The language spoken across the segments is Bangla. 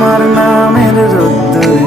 তোমার নামের রোদ্দুরে,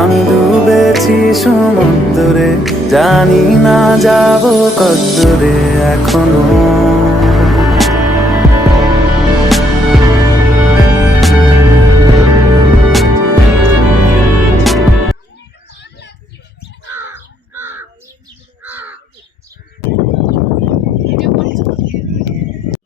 আমি ডুবেছি সমুদ্রে, জানি না যাব কদ্দুরে এখনও।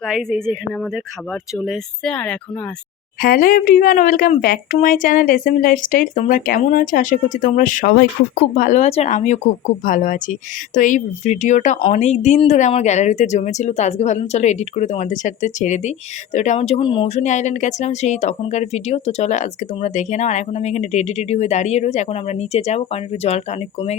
গাইজ এই যে এখানে আমাদের খাবার চলে এসছে আর এখনও আস hello everyone, welcome back to my channel S M lifestyle. তোমরা কেমন আছো? আশা করছি তোমরা সবাই খুব খুব ভালো আছো আর আমিও খুব খুব ভালো আছি। তো এই ভিডিওটা অনেক দিন ধরে আমার গ্যালারিতে জমেছিল, তো আজকে ভাবলাম চলো এডিট করে তোমাদের সাথে ছেড়ে দিই। তো এটা আমার যখন মৌসুনি আইল্যান্ড গেছিলাম, সেই তখনকার ভিডিও। তো চলো আজকে তোমরা দেখে নাও। আর এখন আমি এখানে রেডি রেডি হয়ে দাঁড়িয়ে রয়েছে। এখন আমরা নিচে যাব, কারণ একটু জলটা অনেক কমে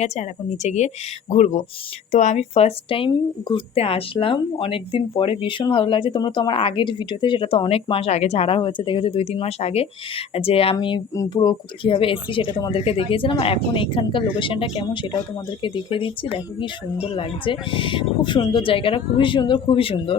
গেছে আর এখন নিচে গিয়ে ঘুরবো। তো আমি ফার্স্ট টাইম ঘুরতে আসলাম অনেক দিন পরে। ভীষণ ভালো লাগছে। তোমরা তো আমার আগের ভিডিওতে, সেটা তো অনেক মাস আগে ঝাড়া হয়েছে, দেখেছ? দুই তিন মাস আগে যে আমি পুরো কীভাবে এসেছি সেটা তোমাদেরকে দেখিয়েছিলাম। আর এখন এখানকার লোকেশনটা কেমন সেটাও তোমাদেরকে দেখিয়ে দিচ্ছি। দেখো কি সুন্দর লাগছে। খুব সুন্দর জায়গাটা, খুবই সুন্দর খুবই সুন্দর।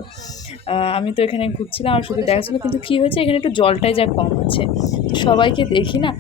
আমি তো এখানে ঘুরছিলাম আর শুধু দেখাচ্ছিলো কিন্তু কী হয়েছে? এখানে একটু জলটাই যা কম আছে সবাইকে দেখি না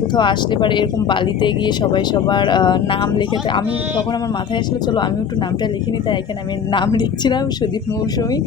কোথাও আসলে পারে এরকম বালিতে গিয়ে সবাই সবার নাম লিখেতে আমি তখন আমার মাথায় আসলে, চলো আমি একটু নামটা লিখে নিই। তাই এখানে আমি নাম লিখছিলাম, সুদীপ মৌসুমি।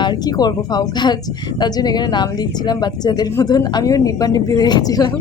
আর কি করব ফাউ কাজ তার জন্য এখানে নাম লিখছিলাম। বাচ্চাদের মতন। আমিও নিব্বা নিব্বি হয়ে গেছিলাম।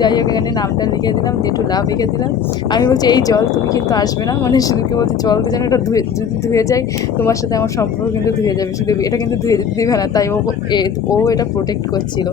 যাই হোক, এখানে নামটা লিখে দিলাম একটু লাভ লিখে দিলাম। আমি বলছি, এই জল, তুমি কিন্তু আসবে না। মানে শুধুকে বলছি, জল তো যেন এটা ধুয়ে, যদি ধুয়ে যায়, তোমার সাথে আমার সম্পর্ক কিন্তু ধুয়ে যাবে। শুধু এটা কিন্তু ধুয়ে দিবে না, তাই ও এটা প্রোটেক্ট করছিল।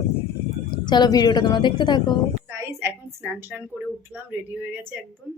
চলো, ভিডিওটা তোমরা দেখতে থাকো। গাইজ এখন স্নান টান করে উঠলাম রেডি হয়ে গেছে একদম।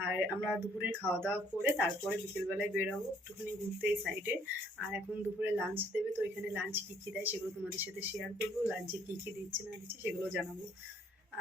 আর আমরা দুপুরে খাওয়া দাওয়া করে তারপরে বিকেলবেলায় বেরোবো একটুখানি ঘুরতে এই সাইডে আর এখন দুপুরে লাঞ্চ দেবে, তো এখানে লাঞ্চ কী কী দেয় সেগুলো তোমাদের সাথে শেয়ার করব। লাঞ্চে কী কী দিচ্ছে না দিচ্ছে সেগুলো জানাব।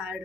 আর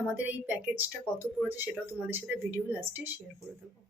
আমাদের এই প্যাকেজটা কত পড়েছে সেটাও তোমাদের সাথে ভিডিও লাস্টে শেয়ার করে দেবো।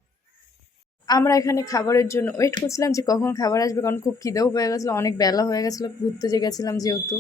আমরা এখানে খাবারের জন্য ওয়েট করছিলাম যে কখন খাবার আসবে, কারণ খুব খিদেও হয়ে গেছিল, অনেক বেলা হয়ে গেছিল, ঘুরতে যে গেছিলাম যেহেতু।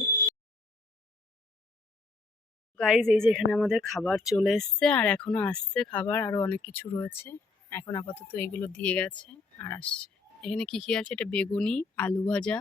গাইজ এই যে এখানে আমাদের খাবার চলে এসছে আর এখনও আসছে খাবার আরও অনেক কিছু রয়েছে। এখন আপাতত এগুলো দিয়ে গেছে আর আসছে। এখানে কি কি আছে? এটা বেগুনি আলু ভাজা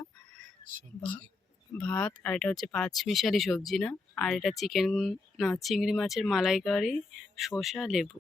ভাত আর এটা হচ্ছে পাঁচ মিশালি সবজি না? আর এটা চিকেন না চিংড়ি মাছের মালাইকারি শসা লেবু।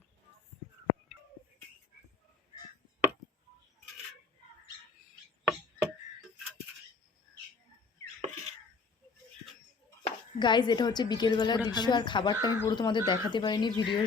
গাইজ এটা হচ্ছে বিকেলবেলার দৃশ্য আর খাবারটা আমি পুরো তোমাদের দেখাতে পারিনি ভিডিও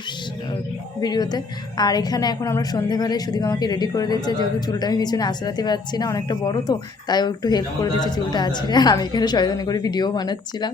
ভিডিওতে আর এখানে এখন আমরা সন্ধেবেলায় সুদীপ আমাকে রেডি করে দিচ্ছে যেহেতু চুলটা আমি পিছনে আঁচড়াতে পারছি না অনেকটা বড় তো তাই ও একটু হেল্প করে দিচ্ছে চুলটা আছে আর আমি এখানে শয়তানি করে ভিডিও বানাচ্ছিলাম।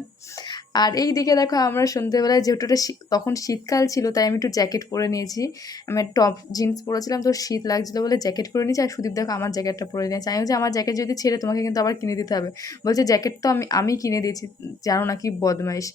আর এই দিকে দেখো আমরা সন্ধ্যেবেলায় যেহেতু তখন শীতকাল ছিল, তাই আমি একটু জ্যাকেট পরে নিয়েছি। আমি টপ জিন্স পরেছিলাম, তো শীত লাগছিল বলে জ্যাকেট পরে নিয়েছি। আর সুদীপ দেখো আমার জ্যাকেটটা পরে নিয়েছে। আমি বলছি, আমার জ্যাকেট যদি ছেড়ে, তোমাকে কিন্তু আবার কিনে দিতে হবে। বলছে জ্যাকেট তো আমি আমি কিনে দিয়েছি, জানো না কি বদমাইশ।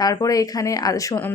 তারপরে এখানে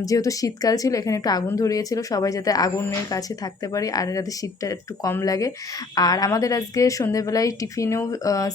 যেহেতু শীতকাল ছিল, এখানে একটু আগুন ধরিয়েছিল। সবাই যাতে আগুনের কাছে থাকতে পারি, আর যাতে শীতটা একটু কম লাগে। আর আমাদের আজকে সন্ধেবেলায় টিফিনেও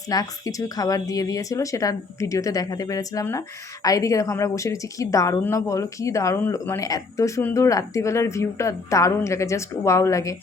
স্ন্যাক্স কিছু খাবার দিয়ে দিয়েছিল, সেটা ভিডিওতে দেখাতে পেরেছিলাম না। আর এদিকে দেখো আমরা বসে গেছি, কী দারুণ না বলো? কী দারুণ মানে এত সুন্দর রাত্রিবেলার ভিউটা দারুণ লাগে জাস্ট ওয়াও লাগে।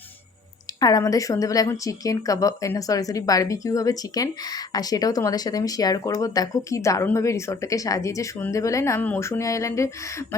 আর আমাদের সন্ধেবেলা এখন চিকেন কাবাব না সরি সরি বারবিকিউ হবে চিকেন আর সেটাও তোমাদের সাথে আমি শেয়ার করব। দেখো কি দারুণভাবে রিসর্টটাকে সাজিয়েছে। সন্ধেবেলায় না মৌসুনি আইল্যান্ডে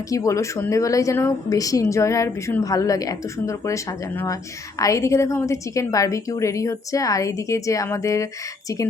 কী বলব, সন্ধেবেলায় যেন বেশি এনজয় হয় আর ভীষণ ভালো লাগে, এত সুন্দর করে সাজানো হয়। আর এইদিকে দেখো আমাদের চিকেন বারবিকিউ রেডি হচ্ছে, আর এইদিকে যে আমাদের চিকেন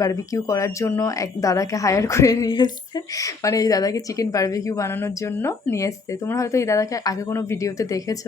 বারবিকিউ করার জন্য এক দাদাকে হায়ার করে নিয়ে এসছে। মানে এই দাদাকে চিকেন বারবিকিউ বানানোর জন্য নিয়ে এসছে। তোমরা হয়তো এই দাদাকে আগে কোনো ভিডিওতে দেখেছ।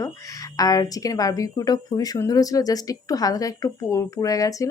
আর চিকেন বারবিকিউটাও খুবই সুন্দর হয়েছিল। জাস্ট একটু হালকা একটু পুড়ে গেছিল।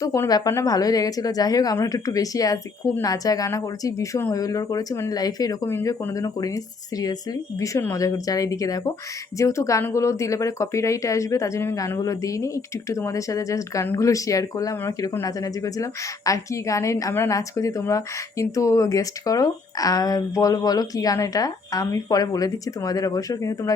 তো কোনো ব্যাপার না, ভালোই লেগেছিলো। যাই হোক, আমরা একটু বেশি আছি, খুব নাচা গানা করেছি, ভীষণ হইহুল্লোড় করেছি মানে লাইফে এরকম এনজয় কোনোদিনও করিনি সিরিয়াসলি ভীষণ মজা করছি। আর এইদিকে দেখো, যেহেতু গানগুলো দিলে পরে কপিরাইট আসবে, তার জন্য আমি গানগুলো দিইনি। একটু একটু তোমাদের সাথে জাস্ট গানগুলো শেয়ার করলাম, আমরা কীরকম নাচানাচি করছিলাম। আর কী গানে আমরা নাচ করছি, তোমরা কিন্তু গেস্ট করো। আর বলো বলো কী গান এটা? আমি পরে বলে দিচ্ছি তোমাদের অবশ্য, কিন্তু তোমরা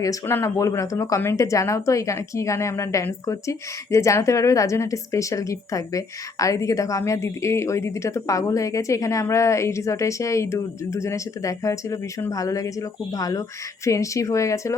করো। না না, বলব না। তোমরা কমেন্টে জানাও তো এই গান, কী গানে আমরা ড্যান্স করছি। যে জানাতে পারবে তার জন্য একটা স্পেশাল গিফট থাকবে। আর এদিকে দেখো, আমি আর দিদি, এই, ওই দিদিটা তো পাগল হয়ে গেছে। এখানে আমরা এই রিসর্টে এসে এই দুজনের সাথে দেখা হয়েছিল। ভীষণ ভালো লেগেছিলো, খুব ভালো ফ্রেন্ডশিপ হয়ে গেছিল।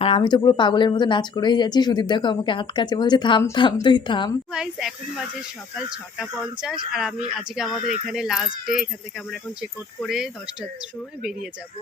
আর আমি তো পুরো পাগলের মতো নাচ করেই যাচ্ছি। সুদীপ দেখো আমাকে আটকাচ্ছে, বলছে, থাম থাম, তুই থাম। গাইস এখন বাজে সকাল ছটা পঞ্চাশ আর আমি আজকে আমাদের এখানে লাস্ট ডে এখান থেকে আমরা এখন চেক আউট করে দশটার সময় বেরিয়ে যাব।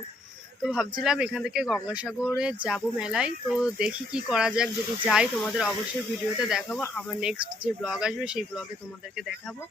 তো ভাবছিলাম এখান থেকে গঙ্গাসাগরে যাব মেলায়। তো দেখি কি করা যাক, যদি যাই তোমাদের অবশ্যই ভিডিওতে দেখাবো। আমার নেক্সট যে ব্লগ আসবে, সেই ব্লগে তোমাদেরকে দেখাবো।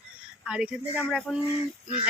আর এখান থেকে আমরা এখন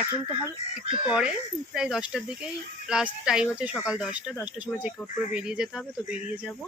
এখন তো হল একটু পরে, প্রায় দশটার দিকেই। লাস্ট টাইম হচ্ছে সকাল দশটা। দশটার সময় চেক আউট করে বেরিয়ে যেতে হবে, তো বেরিয়ে যাব।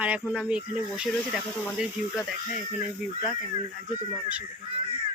আর এখন আমি এখানে বসে রয়েছি। দেখো তোমাদের ভিউটা দেখায়। এখানে ভিউটা কেমন লাগছে, তোমরা অবশ্যই দেখে বলো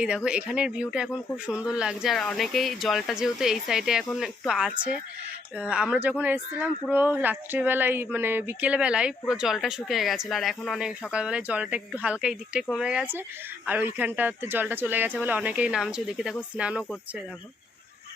এই দেখো, এখানের ভিউটা এখন খুব সুন্দর লাগছে, আর অনেকেই জলটা যেহেতু এই সাইডে এখন একটু আছে আমরা যখন এসেছিলাম পুরো রাত্রিবেলায় মানে বিকেলবেলায় পুরো জলটা শুকিয়ে গেছিল, আর এখন অনেক সকালবেলায় জলটা একটু হালকা এই দিকটায় কমে গেছে, আর ওইখানটাতে জলটা চলে গেছে বলে অনেকেই নামছে ওদিকে দেখো স্নানও করছে, দেখো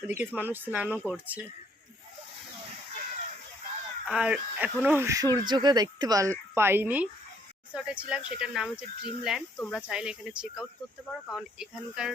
ওদিকে মানুষ স্নানও করছে। আর এখনও সূর্যকে দেখতে পাইনি। রিসর্টে ছিলাম, সেটার নাম হচ্ছে ড্রিমল্যান্ড তোমরা চাইলে এখানে চেক আউট করতে পারো, কারণ এখানকার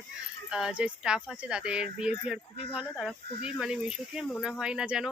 যে স্টাফ আছে, তাদের বিহেভিয়ার খুবই ভালো। তারা খুবই মানে মিশুকে, মনে হয় না যেন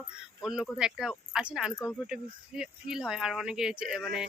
অন্য কোথাও একটা আছে না আনকমফোর্টেবল ফিল হয়। আর অনেকে মানে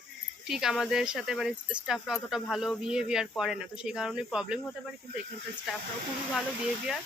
ঠিক আমাদের সাথে মানে স্টাফরা অতটা ভালো বিহেভিয়ার করে না। তো সেই কারণে প্রবলেম হতে পারে, কিন্তু এখানকার স্টাফরাও খুবই ভালো বিহেভিয়ার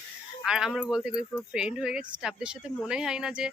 আর আমরা বলতে গেলে পুরো ফ্রেন্ড হয়ে গেছি। স্টাফদের সাথে মনেই হয় না যে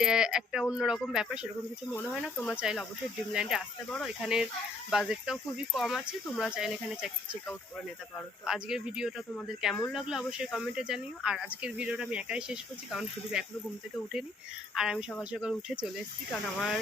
যে একটা অন্যরকম ব্যাপার, সেরকম কিছু মনে হয় না। তোমরা চাইলে অবশ্যই ড্রিমল্যান্ডে আসতে পারো। এখানের বাজেটটাও খুবই কম আছে। তোমরা চাইলে এখানে চেক আউট করে নিতে পারো। তো আজকের ভিডিওটা তোমাদের কেমন লাগল অবশ্যই কমেন্টে জানিও। আর আজকের ভিডিওটা আমি একাই শেষ করছি, কারণ শুধু এখনও ঘুম থেকে উঠেনি। আর আমি সকাল সকাল উঠে চলে এসেছি, কারণ আমার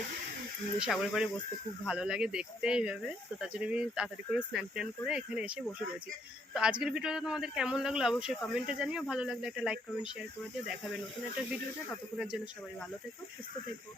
সাগরের পাড়ে বসতে খুব ভালো লাগে দেখতে এইভাবে। তো তার জন্য আমি তাড়াতাড়ি করে স্নান টান করে এখানে এসে বসে রয়েছি। তো আজকের ভিডিওটা তোমাদের কেমন লাগল অবশ্যই কমেন্টে জানিও। ভালো লাগলে একটা লাইক কমেন্ট শেয়ার করে দিয়ে দেখাবে নতুন একটা ভিডিওতে ততক্ষণের জন্য সবাই ভালো থেকো, সুস্থ থেকো।